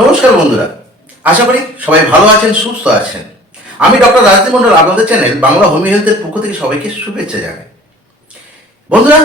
নমস্কার বন্ধুরা। আশা করি সবাই ভালো আছেন, সুস্থ আছেন। আমি ডক্টর রাজদীপ মন্ডল আপনাদের চ্যানেল বাংলা হোমিও হেলথের পক্ষ থেকে সবাইকে শুভেচ্ছা জানাই। বন্ধুরা,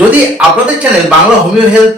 যদি আপনাদের চ্যানেল বাংলা হোমিও হেলথ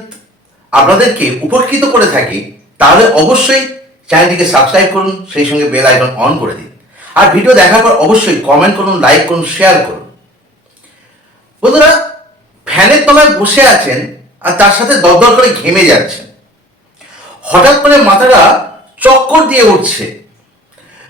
আপনাদেরকে উপকৃত করে থাকে, তাহলে অবশ্যই চ্যানেলটিকে সাবস্ক্রাইব করুন, সেই সঙ্গে বেল আইকন অন করে দিন। আর ভিডিও দেখার পর অবশ্যই কমেন্ট করুন লাইক করুন শেয়ার করুন। বন্ধুরা, ফ্যানের তলায় বসে আছেন আর তার সাথে দরদর করে ঘেমে যাচ্ছেন। হঠাৎ করে মাথাটা চক্কর দিয়ে উঠছে।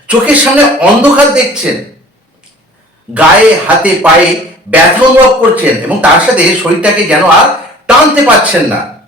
চোখের সামনে অন্ধকার দেখছেন। গায়ে, হাতে, পায়ে ব্যথা অনুভব করছেন এবং তার সাথে শরীরটাকে যেন আর টানতে পারছেন না।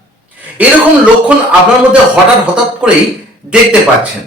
এরকম লক্ষণ আপনার মধ্যে হঠাৎ হঠাৎ করেই দেখতে পাচ্ছেন।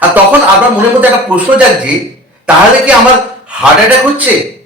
আর তখন আপনার মনের মধ্যে একটা প্রশ্ন জাগছে, তাহলে কি আমার হার্ট অ্যাটাক হচ্ছে?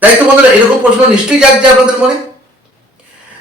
তাই তো বন্ধুরা, এরকম প্রশ্ন নিশ্চয়ই জাগছে আপনাদের মনে?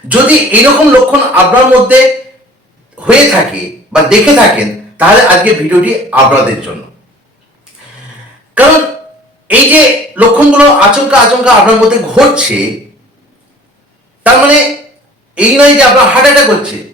যদি এরকম লক্ষণ আপনার মধ্যে হয়ে থাকে বা দেখে থাকেন, তাহলে আজকে ভিডিওটি আপনাদের জন্য। কারণ এই যে লক্ষণগুলো আচমকা আচমকা আপনার মধ্যে ঘটছে, তার মানে এই নয় যে আপনার হার্ট অ্যাটাক হচ্ছে।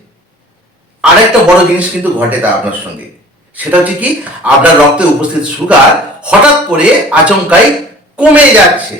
আর একটা বড় জিনিস কিন্তু ঘটে তা আপনার সঙ্গে। সেটা হচ্ছে কি, আপনার রক্তে উপস্থিত সুগার হঠাৎ করে আচমকাই কমে যাচ্ছে।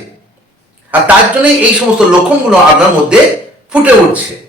আর তার জন্যই এই সমস্ত লক্ষণগুলো আপনার মধ্যে ফুটে উঠছে।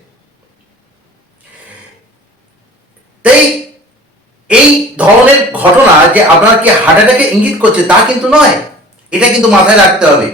তাই এই ধরনের ঘটনা যে আপনার কি হার্ট অ্যাটাকে ইঙ্গিত করছে, তা কিন্তু নয়। এটা কিন্তু মাথায় রাখতে হবে।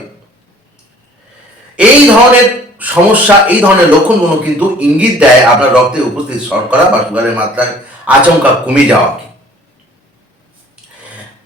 এই ধরনের সমস্যা, এই ধরনের লক্ষণগুলো কিন্তু ইঙ্গিত দেয় আপনার রক্তে উপস্থিত শর্করা বা সুগারের মাত্রা আচমকা কমে যাওয়াকে।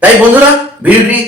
তাই বন্ধুরা, ভিডিওটি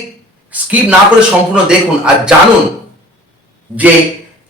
স্কিপ না করে সম্পূর্ণ দেখুন আর জানুন যে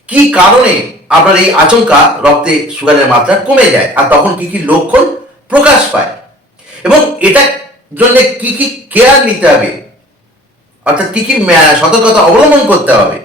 কি কারণে আপনার এই আচমকা রক্তে সুগারের মাত্রা কমে যায় আর তখন কি কি লক্ষণ প্রকাশ পায়। এবং এটার জন্য কি কি কেয়ার নিতে হবে? অর্থাৎ কি কি সতর্কতা অবলম্বন করতে হবে?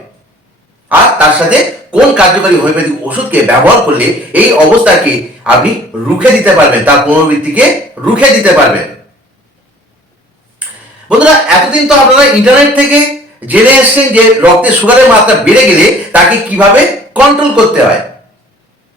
আর তার সাথে কোন কার্যকারী হোমিওপ্যাথিক ওষুধকে ব্যবহার করলে এই অবস্থাকে আপনি রুখে দিতে পারবেন, তার পুনরাবৃত্তিকে রুখে দিতে পারবেন। বন্ধুরা, এতদিন তো আপনারা ইন্টারনেট থেকে জেনে এসছেন যে রক্তে সুগারের মাত্রা বেড়ে গেলে তাকে কীভাবে কন্ট্রোল করতে হয়।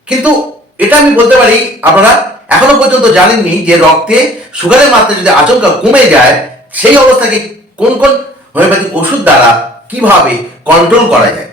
কিন্তু এটা আমি বলতে পারি, আপনারা এখনও পর্যন্ত জানেননি যে রক্তে সুগারের মাত্রা যদি আচমকা কমে যায়, সেই অবস্থাকে কোন কোন হোমিওপ্যাথিক ওষুধ দ্বারা কীভাবে কন্ট্রোল করা যায়?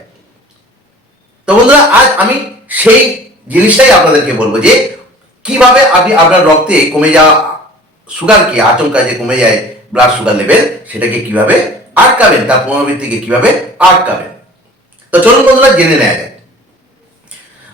তো বন্ধুরা, আজ আমি সেই জিনিসটাই আপনাদেরকে বলব যে কীভাবে আপনি আপনার রক্তে কমে যাওয়া সুগারকে আচমকা যে কমে যায় ব্লাড সুগার লেভেল সেটাকে কীভাবে আটকাবেন, তার পুনরাবৃত্তিকে কীভাবে আটকাবেন? তো চলুন বন্ধুরা, জেনে নেওয়া যায়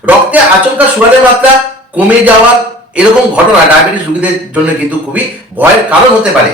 রক্তে আচমকা সুগারের মাত্রা কমে যাওয়ার এরকম ঘটনা ডায়াবেটিস রোগীদের জন্য কিন্তু খুবই ভয়ের কারণ হতে পারে।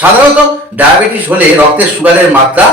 সাধারণত ডায়াবেটিস হলে রক্তের সুগারের মাত্রা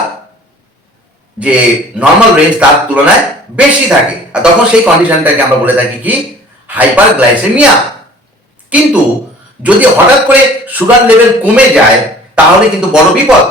যে নর্মাল রেঞ্জ তার তুলনায় বেশি থাকে। আর তখন সেই কন্ডিশনটাকে আমরা বলে থাকি কি? হাইপার গ্লাইসেমিয়া কিন্তু যদি হঠাৎ করে সুগার লেভেল কমে যায়, তাহলে কিন্তু বড় বিপদ।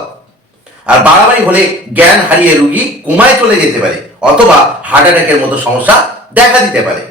আর বাড়াবাড়ি হলে জ্ঞান হারিয়ে রুগী কোমায় চলে যেতে পারে, অথবা হার্ট অ্যাটাকের মতো সমস্যা দেখা দিতে পারে।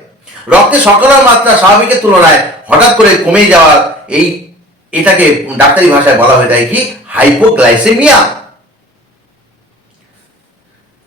রক্তে শর্করার মাত্রা স্বাভাবিকের তুলনায় হঠাৎ করে কমে যাওয়ার এই এটাকে ডাক্তারি ভাষায় বলা হয়ে থাকে কি? হাইপোগ্লাইসেমিয়া।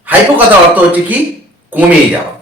হাইপো কথার অর্থ হচ্ছে কি? কমে যাওয়া।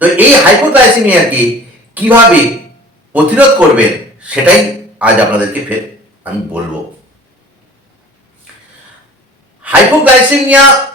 তো এই হাইপোগ্লাইসেমিয়াকে কীভাবে প্রতিরোধ করবেন সেটাই আজ আপনাদেরকে ফের আমি বলব। হাইপোগ্লাইসেমিয়া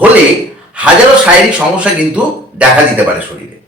হলে হাজারো শারীরিক সমস্যা কিন্তু দেখা দিতে পারে শরীরে।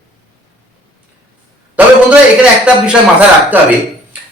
তবে বন্ধুরা, এখানে একটা বিষয় মাথায় রাখতে হবে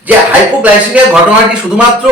যে হাইপোগ্লাইসেমিয়ার ঘটনাটি শুধুমাত্র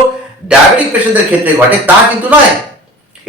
ডায়াবেটিক পেশেন্টদের ক্ষেত্রে ঘটে, তা কিন্তু নয়।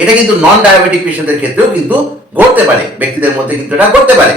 এটা কিন্তু নন ডায়াবেটিক পেশেন্টদের ক্ষেত্রেও কিন্তু ঘটতে পারে। ব্যক্তিদের মধ্যে কিন্তু এটা ঘটতে পারে।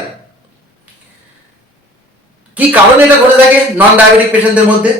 কি কারণে এটা ঘটে থাকে নন ডায়াবেটিক পেশেন্টদের মধ্যে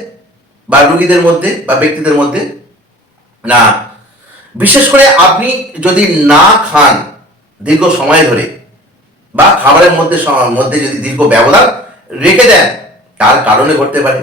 বা রুগীদের মধ্যে বা ব্যক্তিদের মধ্যে? না, বিশেষ করে আপনি যদি না খান দীর্ঘ সময় ধরে বা খাবারের মধ্যে মধ্যে যদি দীর্ঘ ব্যবধান রেখে দেন, তার কারণে ঘটতে পারে।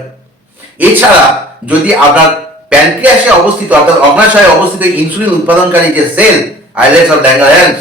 এছাড়া যদি আপনার প্যানক্রিয়াসে অবস্থিত, অর্থাৎ অগ্নাশয়ে অবস্থিত ইনসুলিন উৎপাদনকারী যে সেল আইলেটস অফ ল্যাঙ্গারহ্যান্স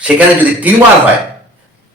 সেখানে যদি টিউমার হয়,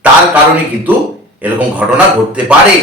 তার কারণে কিন্তু এরকম ঘটনা ঘটতে পারে।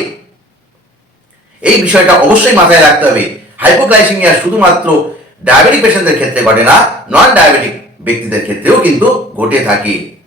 এই বিষয়টা অবশ্যই মাথায় রাখতে হবে। হাইপোগ্লাইসেমিয়া শুধুমাত্র ডায়াবেটিক পেশেন্টদের ক্ষেত্রে ঘটে না নন ডায়াবেটিক ব্যক্তিদের ক্ষেত্রেও কিন্তু ঘটে থাকে।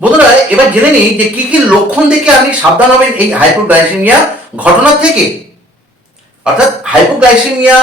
বন্ধুরা এবার জেনে নিই যে কি কি লক্ষণ দেখে আপনি সাবধান হবেন এই হাইপোগ্লাইসেমিয়া ঘটনা থেকে। অর্থাৎ হাইপোগ্লাইসেমিয়া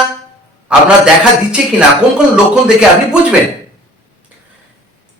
আপনার দেখা দিচ্ছে কিনা কোন কোন লক্ষণ দেখে আপনি বুঝবেন।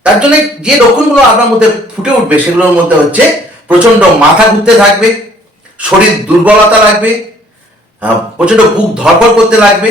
তার জন্য যে লক্ষণগুলো আপনার মধ্যে ফুটে উঠবে সেগুলোর মধ্যে হচ্ছে প্রচণ্ড মাথা ঘুরতে থাকবে শরীর দুর্বলতা লাগবে আহ, প্রচণ্ড বুক ধরপড় করতে লাগবে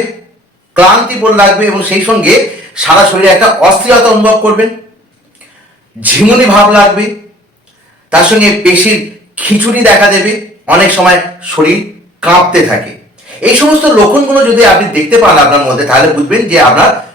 ক্লান্তিবোধ লাগবে এবং সেই সঙ্গে সারা শরীরে একটা অস্থিরতা অনুভব করবেন। ঝিমুনি ভাব লাগবে, তার সঙ্গে পেশির খিচুড়ি দেখা দেবে, অনেক সময় শরীর কাঁপতে থাকে। এই সমস্ত লক্ষণগুলো যদি আপনি দেখতে পান আপনার মধ্যে, তাহলে বুঝবেন যে আপনার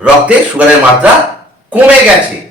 রক্তে সুগারের মাত্রা কমে গেছে।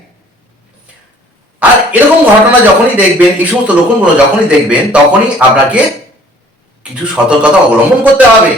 আর এরকম ঘটনা যখনই দেখবেন, এই সমস্ত লক্ষণগুলো যখনই দেখবেন, তখনই আপনাকে কিছু সতর্কতা অবলম্বন করতে হবে।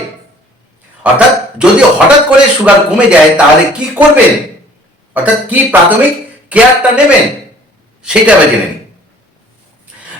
অর্থাৎ যদি হঠাৎ করে সুগার কমে যায়, তাহলে কি করবেন? অর্থাৎ কি প্রাথমিক কেয়ারটা নেবেন সেটা আমরা জেনে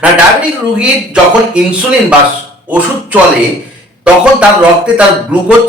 না, ডায়াবেটিক রোগীর যখন ইনসুলিন বা ওষুধ চলে, তখন তার রক্তে তার গ্লুকোজ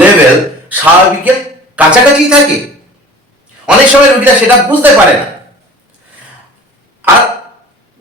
লেভেল স্বাভাবিকের কাছাকাছি থাকে। অনেক সময় রুগীরা সেটা বুঝতে পারে না। আর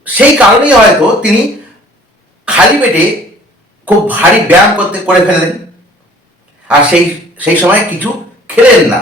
সেই কারণেই হয়তো তিনি খালি পেটে খুব ভারী ব্যায়াম করতে, করে ফেললেন আর সেই সেই সময় কিছু খেলেন না।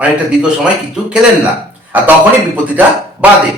অনেকটা দীর্ঘ সময় কিছু খেলেন না। আর তখনই বিপত্তিটা বাদে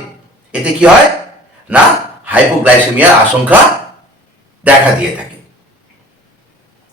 এতে কি হয়? না হাইপোগ্লাইসেমিয়ার আশঙ্কা দেখা দিয়ে থাকে।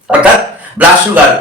অর্থাৎ ব্লাড সুগার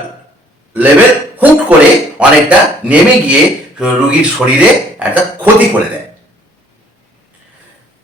লেভেল হুট করে অনেকটা নেমে গিয়ে রোগীর শরীরে একটা ক্ষতি করে দেয়।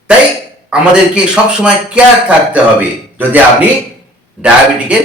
তাই আমাদেরকে সবসময় কেয়ার থাকতে হবে যদি আপনি ডায়াবেটিকের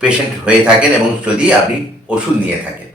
পেশেন্ট হয়ে থাকেন এবং যদি আপনি ওষুধ নিয়ে থাকেন।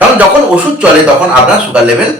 কারণ যখন ওষুধ চলে, তখন আপনার সুগার লেভেল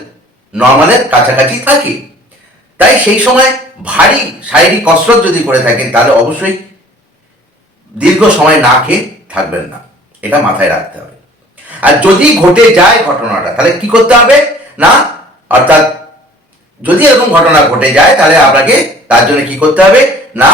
নর্মালের কাছাকাছি থাকে। তাই সেই সময় ভারী শারীরিক কসরত যদি করে থাকেন, তাহলে অবশ্যই দীর্ঘ সময় না খেয়ে থাকবেন না। এটা মাথায় রাখতে হবে। আর যদি ঘটে যায় ঘটনাটা, তাহলে কি করতে হবে? না, অর্থাৎ যদি এরকম ঘটনা ঘটে যায়, তাহলে আপনাকে তার জন্য কি করতে হবে? না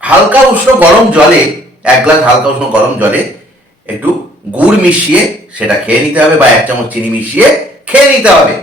হালকা উষ্ণ গরম জলে, এক গ্লাস হালকা উষ্ণ গরম জলে একটু গুড় মিশিয়ে সেটা খেয়ে নিতে হবে বা এক চামচ চিনি মিশিয়ে খেয়ে নিতে হবে।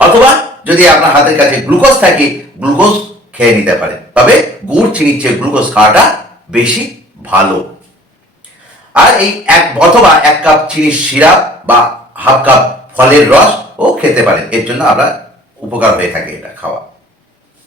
অথবা যদি আপনার হাতের কাছে গ্লুকোজ থাকে, গ্লুকোজ খেয়ে নিতে পারে। তবে গুড়, চিনির চেয়ে গ্লুকোজ খাওয়াটা বেশি ভালো। আর এই এক অথবা এক কাপ চিনির সিরাপ বা হাফ কাপ ফলের রস ও খেতে পারেন। এর জন্য আপনার উপকার হয়ে থাকে এটা খাওয়া।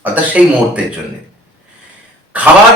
অর্থাৎ সেই মুহূর্তের জন্য। খাবার,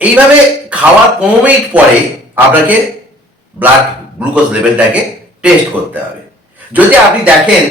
এইভাবে খাওয়ার পনেরো মিনিট পরে আপনাকে ব্লাড গ্লুকোজ লেভেলটাকে টেস্ট করতে হবে। যদি আপনি দেখেন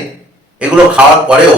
এগুলো খাওয়ার পরেও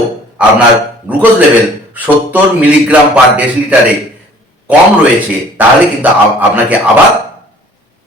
আপনার গ্লুকোজ লেভেল সত্তর মিলিগ্রাম পার ডেসিলিটারে কম রয়েছে, তাহলে কিন্তু আপনাকে আবার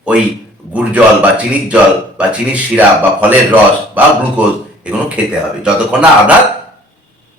ওই গুড় জল বা চিনির জল বা চিনির সিরাপ বা ফলের রস বা গ্লুকোজ এগুলো খেতে হবে, যতক্ষণ না আপনার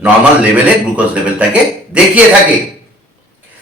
নর্মাল লেভেলে গ্লুকোজ লেভেলটাকে দেখিয়ে থাকে।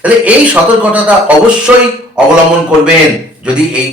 তাহলে এই সতর্কতাটা অবশ্যই অবলম্বন করবেন, যদি এই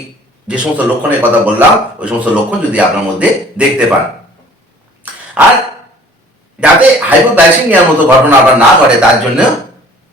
যে সমস্ত লক্ষণের কথা বললাম, ওই সমস্ত লক্ষণ যদি আপনার মধ্যে দেখতে পান। আর যাতে হাইপোগ্লাইসেমিয়ার মতো ঘটনা আবার না ঘটে, তার জন্য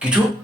কিছু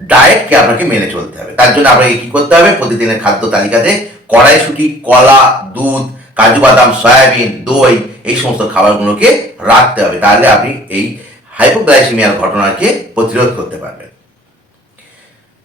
ডায়েটকে আপনাকে মেনে চলতে হবে। তার জন্য আপনাকে কী করতে হবে? প্রতিদিনের খাদ্য তালিকাতে কড়াইশুটি, কলা, দুধ, কাজু বাদাম, সয়াবিন, দই, এই সমস্ত খাবারগুলোকে রাখতে হবে। তাহলে আপনি এই হাইপোগ্লাইসেমিয়ার ঘটনাকে প্রতিরোধ করতে পারবেন।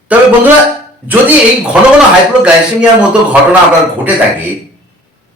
তবে বন্ধুরা, যদি এই ঘন ঘন হাইপোগ্লাইসেমিয়ার মতো ঘটনা আপনার ঘটে থাকে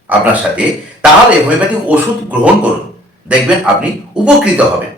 আপনার সাথে, তাহলে হোমিওপ্যাথিক ওষুধ গ্রহণ করুন। দেখবেন আপনি উপকৃত হবেন।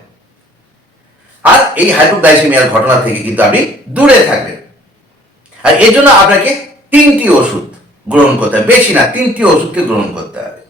আর এই হাইপোগ্লাইসেমিয়ার ঘটনা থেকে কিন্তু আপনি দূরে থাকবেন। আর এর জন্য আপনাকে তিনটি ওষুধ গ্রহণ করতে হবে। বেশি না, তিনটি ওষুধকে গ্রহণ করতে হবে।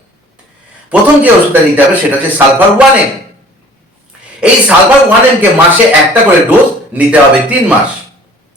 প্রথম যে ওষুধটা নিতে হবে সেটা হচ্ছে সালফার ওয়ান এম এই সালফার ওয়ান এমকে মাসে একটা করে ডোজ নিতে হবে তিন মাস।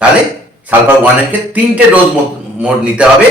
তাহলে সালফার ওয়ান এমকে তিনটে ডোজ মোট নিতে হবে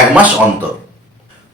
এক মাস অন্তর।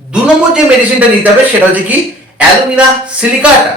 দু নম্বর যে মেডিসিনটা নিতে হবে সেটা হচ্ছে কি? অ্যালুমিনা সিলিকাটা,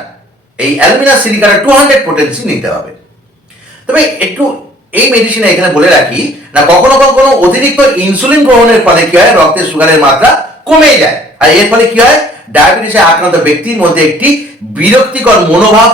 এই alumina silicata two hundred potency নিতে হবে। তবে একটু এই মেডিসিনে এখানে বলে রাখি, না, কখনো কখনো অতিরিক্ত ইনসুলিন গ্রহণের ফলে কি হয়, রক্তে সুগারের মাত্রা কমে যায়। আর এর ফলে কি হয় ডায়াবেটিসে আক্রান্ত ব্যক্তির মধ্যে একটি বিরক্তিকর মনোভাব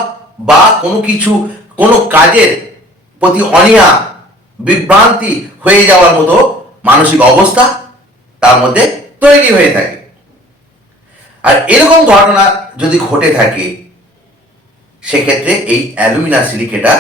বা কোনো কিছু, কোনো কাজের প্রতি অনীহা, বিভ্রান্তি হয়ে যাওয়ার মতো মানসিক অবস্থা তার মধ্যে তৈরি হয়ে থাকে। আর এরকম ঘটনা যদি ঘটে থাকে, সেক্ষেত্রে এই অ্যালুমিনা সিলিকেটা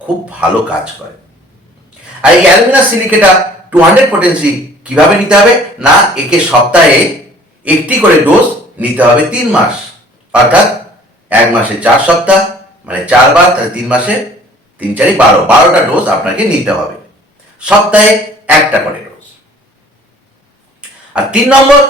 খুব ভালো কাজ করে। আর এই aluminas silicata two hundred potency কীভাবে নিতে হবে? না, একে সপ্তাহে একটি করে ডোজ নিতে হবে তিন মাস। অর্থাৎ এক মাসে চার সপ্তাহ মানে চারবার, তাহলে তিন মাসে তিন চারি বারো। বারোটা ডোজ আপনাকে নিতে হবে। সপ্তাহে একটা করে ডোজ আর তিন নম্বর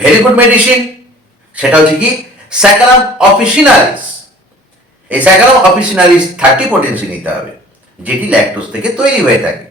ভেরি গুড মেডিসিন সেটা হচ্ছে কি? স্যাকারাম অফিসিনালিস এই স্যাকারাম অফিসিনালিস থার্টি পোটেন্সি নিতে হবে, যেটি ল্যাকটোজ থেকে তৈরি হয়ে থাকে।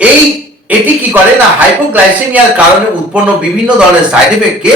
এই, এটি কি করে না হাইপোগ্লাইসেমিয়ার কারণে উৎপন্ন বিভিন্ন ধরনের সাইড এফেক্টকে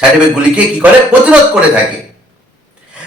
সাইড এফেক্টগুলিকে কি করে প্রতিরোধ করে থাকে।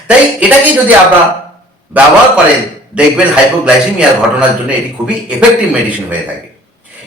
তাই এটাকে যদি আপনারা ব্যবহার করেন দেখবেন হাইপোগ্লাইসেমিয়ার ঘটনার জন্য এটি খুবই এফেক্টিভ মেডিসিন হয়ে থাকে।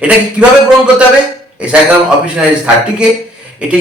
এটাকে কীভাবে গ্রহণ করতে হবে? এই সাইক্রাম অফিসিনালিস থার্টিকে, এটি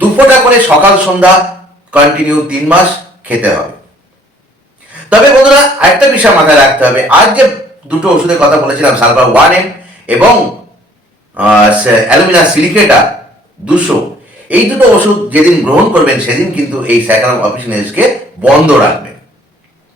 দুপোটা করে সকাল সন্ধ্যা কন্টিনিউ তিন মাস খেতে হবে। তবে বন্ধুরা, আরেকটা বিষয় মাথায় রাখতে হবে। আজ যে দুটো ওষুধের কথা বলেছিলাম, সালফার ওয়ান এম এবং অ্যালুমিনা সিলিকেটা দুশো, এই দুটো ওষুধ যেদিন গ্রহণ করবেন, সেদিন কিন্তু এই স্যাকারাম অফিসিনালিসকে বন্ধ রাখবেন।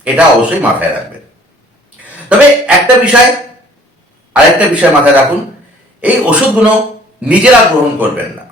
এটা অবশ্যই মাথায় রাখবেন। তবে একটা বিষয়, আরেকটা বিষয় মাথায় রাখুন। এই ওষুধগুলো নিজেরা গ্রহণ করবেন না।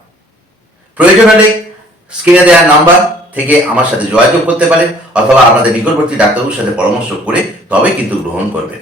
প্রয়োজন হলে স্ক্রিনে দেওয়া নাম্বার থেকে আমার সাথে যোগাযোগ করতে পারেন, অথবা আপনাদের নিকটবর্তী ডাক্তারবাবুর সাথে পরামর্শ করে তবে কিন্তু গ্রহণ করবেন।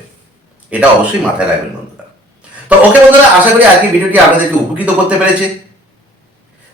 এটা অবশ্যই মাথায় রাখবেন বন্ধুরা। তো ওকে বন্ধুরা, আশা করি আজকে ভিডিওটি আপনাদেরকে উপকৃত করতে পেরেছে।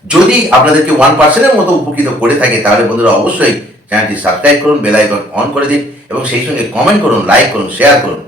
যদি আপনাদেরকে ওয়ান পার্সেন্টের মতো উপকৃত করে থাকে, তাহলে বন্ধুরা অবশ্যই চ্যানেলটি সাবস্ক্রাইব করুন, বেল আইকন অন করে দিন, এবং সেই সঙ্গে কমেন্ট করুন লাইক করুন শেয়ার করুন।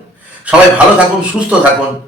সবাই ভালো থাকুন, সুস্থ থাকুন।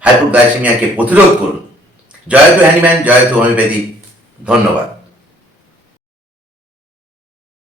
হাইপোগ্লাইসেমিয়াকে প্রতিরোধ করুন। জয় তো হ্যানিম্যান জয় তো হোমিওপ্যাথি। ধন্যবাদ।